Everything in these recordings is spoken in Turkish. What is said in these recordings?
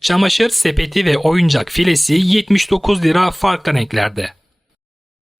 Çamaşır sepeti ve oyuncak filesi 79 lira farklı renklerde.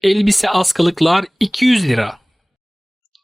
Elbise askılıklar 200 lira.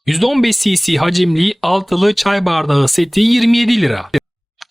115 cc hacimli altılı çay bardağı seti 27 lira.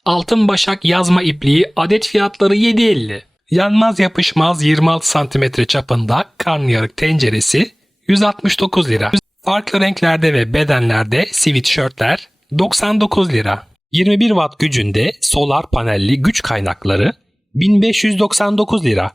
Altın başak yazma ipliği adet fiyatları 7.50. Yanmaz yapışmaz 26 cm çapında karnıyarık tenceresi 169 lira. Farklı renklerde ve bedenlerde sweatshirtler 99 lira. 21 watt gücünde solar panelli güç kaynakları 1599 lira.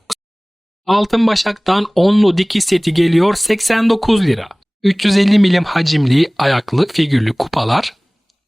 Altın Başak'tan onlu dikiş seti geliyor 89 lira. 350 milim hacimli ayaklı figürlü kupalar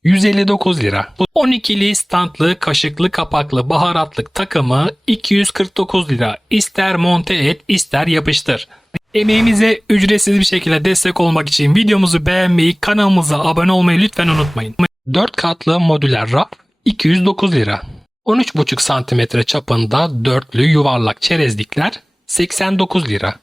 159 lira. 12'li standlı kaşıklı kapaklı baharatlık takımı 249 lira. İster monte et ister yapıştır. Emeğimize ücretsiz bir şekilde destek olmak için videomuzu beğenmeyi, kanalımıza abone olmayı lütfen unutmayın. 4 katlı modüler raf 209 lira. 13,5 cm çapında dörtlü yuvarlak çerezlikler 89 lira.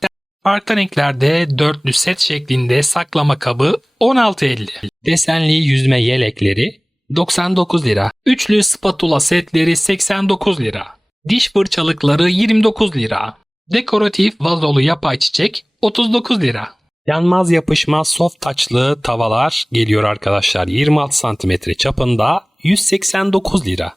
Farklı renklerde dörtlü set şeklinde saklama kabı 16.50. Desenli yüzme yelekleri 99 lira. Üçlü spatula setleri 89 lira. Diş fırçalıkları 29 lira. Dekoratif vazolu yapay çiçek 39 lira. Yanmaz yapışmaz soft taçlı tavalar geliyor arkadaşlar. 26 cm çapında 189 lira.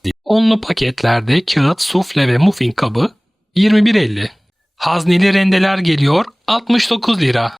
Onlu paketlerde kağıt, sufle ve muffin kabı 21.50. Hazneli rendeler geliyor 69 lira.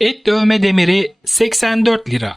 Et dövme demiri 84 lira.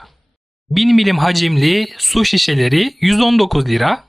1000 milim hacimli su şişeleri 119 lira.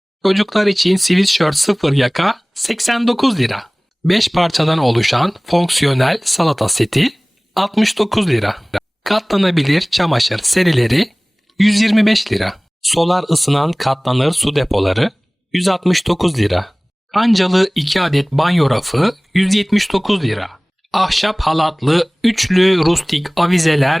Çocuklar için sweatshirt 0 yaka 89 lira. 5 parçadan oluşan fonksiyonel salata seti 69 lira. Katlanabilir çamaşır serileri 125 lira. Solar ısınan katlanır su depoları 169 lira. Kancalı 2 adet banyo rafı 179 lira. Ahşap halatlı üçlü rustik avizeler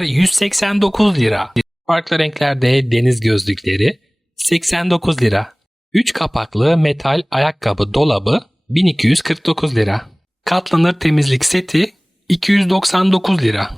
189 lira. Farklı renklerde deniz gözlükleri 89 lira. 3 kapaklı metal ayakkabı dolabı 1249 lira. Katlanır temizlik seti 299 lira.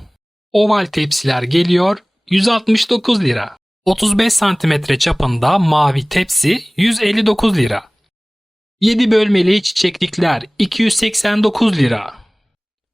Oval tepsiler geliyor 169 lira. 35 santimetre çapında mavi tepsi 159 lira. 7 bölmeli çiçeklikler 289 lira.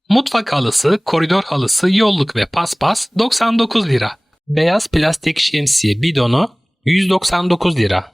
Mutfak halısı, koridor halısı, yolluk ve paspas 99 lira. Beyaz plastik şemsiye bidonu 199 lira.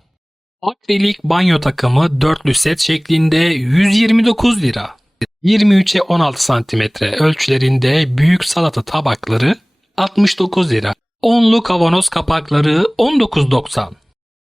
Akrilik banyo takımı dörtlü set şeklinde 129 lira. 23'e 16 santimetre ölçülerinde büyük salata tabakları 69 lira. Onlu kavanoz kapakları 19.90.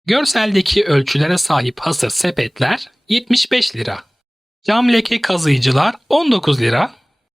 Görseldeki ölçülere sahip hasır sepetler 75 lira. Cam leke kazıyıcılar 19 lira.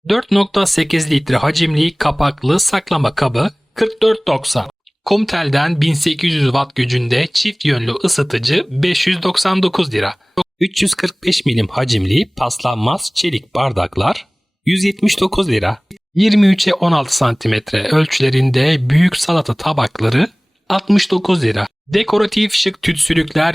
4.8 litre hacimli kapaklı saklama kabı 44.90. Comtel'den 1800 watt gücünde çift yönlü ısıtıcı 599 lira. 345 milim hacimli paslanmaz çelik bardaklar 179 lira. 23'e 16 santimetre ölçülerinde büyük salata tabakları 69 lira. Dekoratif şık tütsülükler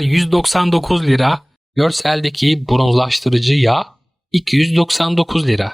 199 lira. Görseldeki bronzlaştırıcı yağ 299 lira.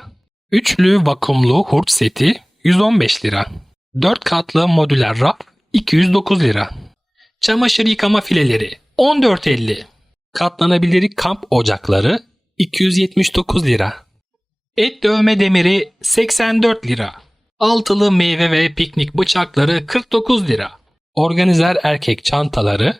Üçlü vakumlu hurt seti 115 lira. 4 katlı modüler raf 209 lira. Çamaşır yıkama fileleri 14.50. Katlanabilir kamp ocakları 279 lira. Et dövme demiri 84 lira. Altılı meyve ve piknik bıçakları 49 lira. Organizer erkek çantaları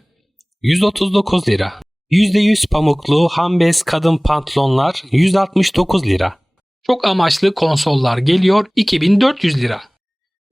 139 lira. %100 pamuklu hambes kadın pantolonlar 169 lira. Çok amaçlı konsollar geliyor 2400 lira.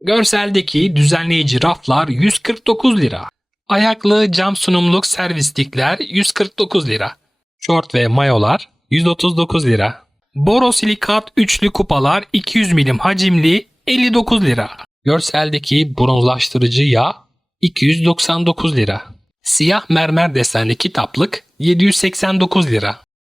Görseldeki düzenleyici raflar 149 lira. Ayaklı cam sunumluk servislikler 149 lira. Şort ve mayolar 139 lira. Borosilikat üçlü kupalar 200 milim hacimli 59 lira. Görseldeki bronzlaştırıcı yağ 299 lira. Siyah mermer desenli kitaplık 789 lira.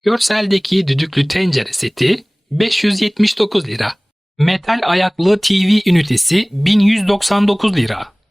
Görseldeki düdüklü tencere seti 579 lira. Metal ayaklı TV ünitesi 1199 lira.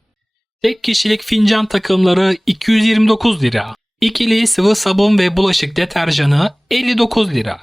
Tek kişilik fincan takımları 229 lira. İkili sıvı sabun ve bulaşık deterjanı 59 lira.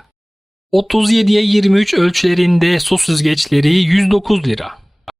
37'ye 23 ölçülerinde su süzgeçleri 109 lira.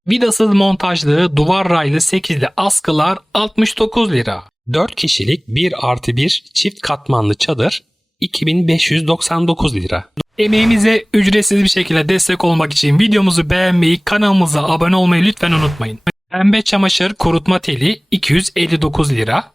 Vidasız montajlı duvar raylı 8'li askılar 69 lira. 4 kişilik 1 artı 1 çift katmanlı çadır 2599 lira. Emeğimize ücretsiz bir şekilde destek olmak için videomuzu beğenmeyi, kanalımıza abone olmayı lütfen unutmayın. Pembe çamaşır kurutma teli 259 lira.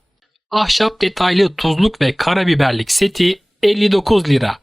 Ahşap detaylı tuzluk ve karabiberlik seti 59 lira.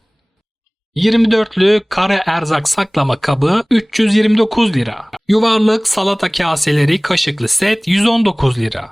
24'lü kare erzak saklama kabı 329 lira. Yuvarlık salata kaseleri kaşıklı set 119 lira.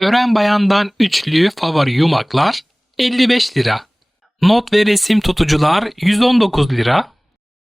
Ören bayandan üçlü favori yumaklar 55 lira. Not ve resim tutucular 119 lira.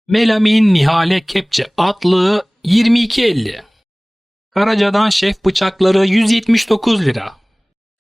Melamin Nihale Kepçe atlığı 22.50. Karaca'dan şef bıçakları 179 lira.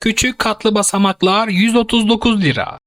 Küçük katlı basamaklar 139 lira.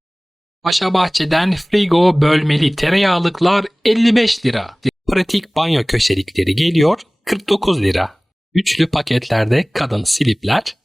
Paşa Bahçe'den frigo bölmeli tereyağlıklar 55 lira. Pratik banyo köşelikleri geliyor 49 lira. Üçlü paketlerde kadın silipler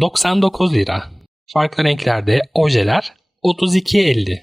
99 lira. Farklı renklerde ojeler 32.50.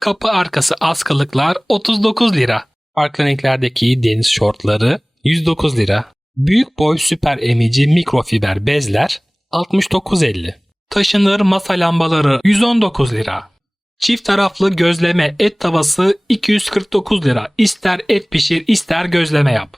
Kapı arkası askılıklar 39 lira. Farklı renklerdeki deniz şortları 109 lira. Büyük boy süper emici mikrofiber bezler 69.50. Taşınır masa lambaları 119 lira. Çift taraflı gözleme et tavası 249 lira. İster et pişir ister gözleme yap.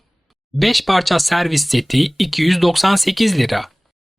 5 parça servis seti 298 lira.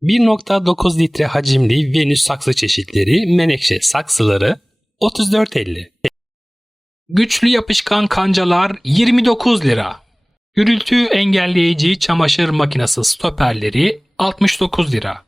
1.9 litre hacimli Venüs saksı çeşitleri menekşe saksıları 34.50. Güçlü yapışkan kancalar 29 lira. Gürültü engelleyici çamaşır makinesi stoperleri 69 lira.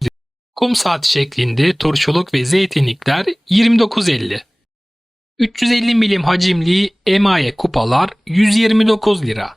Kum saati şeklinde turşuluk ve zeytinlikler 29.50. 350 milim hacimli emaye kupalar 129 lira.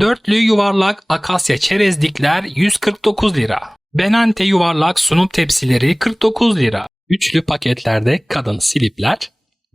Dörtlü yuvarlak akasya çerezlikler 149 lira. Benante yuvarlak sunum tepsileri 49 lira. Üçlü paketlerde kadın silipler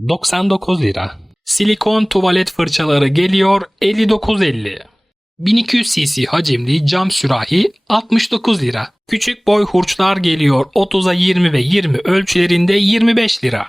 99 lira. Silikon tuvalet fırçaları geliyor 59.50. 1200 cc hacimli cam sürahi 69 lira. Küçük boy hurçlar geliyor 30'a 20 ve 20 ölçülerinde 25 lira.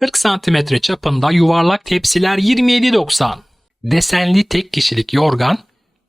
40 cm çapında yuvarlak tepsiler 27.90. Desenli tek kişilik yorgan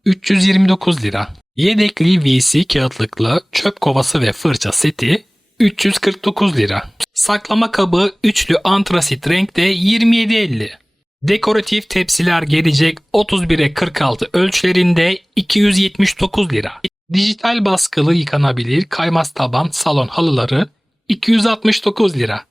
329 lira. Yedekli VC kağıtlıklı çöp kovası ve fırça seti 349 lira. Saklama kabı üçlü antrasit renkte 27.50. Dekoratif tepsiler gelecek 31'e 46 ölçülerinde 279 lira. Dijital baskılı yıkanabilir kaymaz taban salon halıları 269 lira.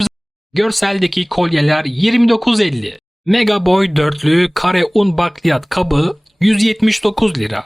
Görseldeki kolyeler 29.50. Mega boy dörtlü kare un bakliyat kabı 179 lira.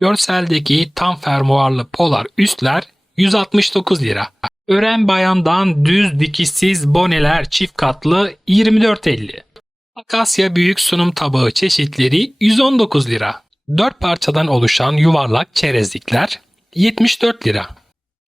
Görseldeki tam fermuarlı polar üstler 169 lira. Ören bayandan düz dikişsiz boneler çift katlı 24.50. Akasya büyük sunum tabağı çeşitleri 119 lira. 4 parçadan oluşan yuvarlak çerezlikler 74 lira.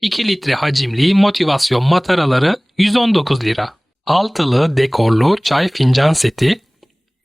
2 litre hacimli motivasyon mataraları 119 lira. Altılı dekorlu çay fincan seti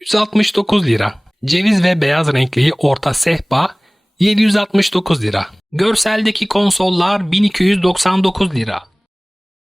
169 lira. Ceviz ve beyaz renkli orta sehpa 769 lira. Görseldeki konsollar 1299 lira.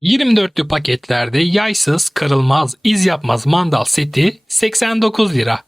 24'lü paketlerde yaysız, kırılmaz, iz yapmaz mandal seti 89 lira.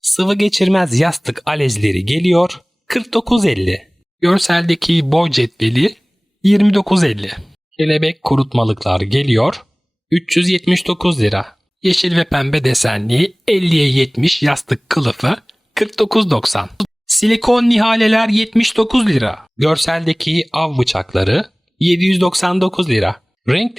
Sıvı geçirmez yastık alezleri geliyor 49.50. Görseldeki boy cetveli 29.50. Kelebek kurutmalıklar geliyor 379 lira. Yeşil ve pembe desenli 50'ye 70 yastık kılıfı 49.90. Silikon nihaleler 79 lira. Görseldeki av bıçakları 799 lira. Renk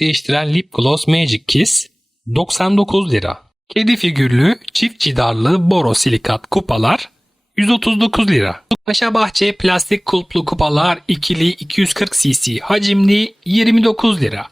değiştiren lip gloss Magic Kiss 99 lira. Kedi figürlü çift cidarlı borosilikat kupalar 139 lira. Paşa Bahçe plastik kulplu kupalar ikili 240 cc hacimli 29 lira.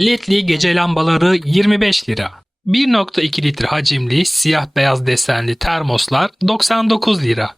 Ledli gece lambaları 25 lira. 1.2 litre hacimli siyah beyaz desenli termoslar 99 lira.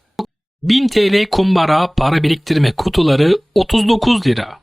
1000 TL kumbara para biriktirme kutuları 39 lira.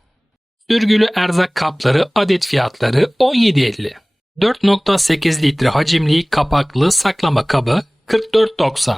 Sürgülü erzak kapları adet fiyatları 17.50. 4.8 litre hacimli kapaklı saklama kabı 44.90.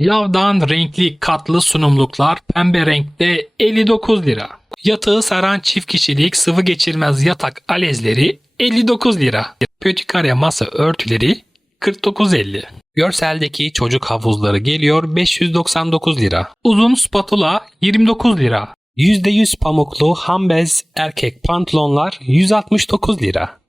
Lavdan renkli katlı sunumluklar pembe renkte 59 lira. Yatağı saran çift kişilik sıvı geçirmez yatak alezleri 59 lira. Pötikare masa örtüleri 49.50. Görseldeki çocuk havuzları geliyor 599 lira. Uzun spatula 29 lira. %100 pamuklu hambez erkek pantolonlar 169 lira.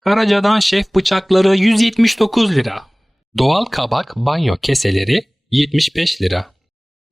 Karaca'dan şef bıçakları 179 lira. Doğal kabak banyo keseleri 75 lira.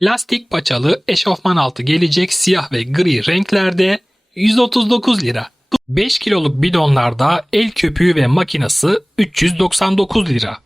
Lastik paçalı eşofman altı gelecek siyah ve gri renklerde 139 lira. 5 kiloluk bidonlarda el köpüğü ve makinası 399 lira.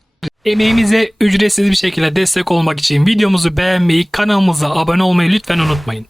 Emeğimize ücretsiz bir şekilde destek olmak için videomuzu beğenmeyi, kanalımıza abone olmayı lütfen unutmayın.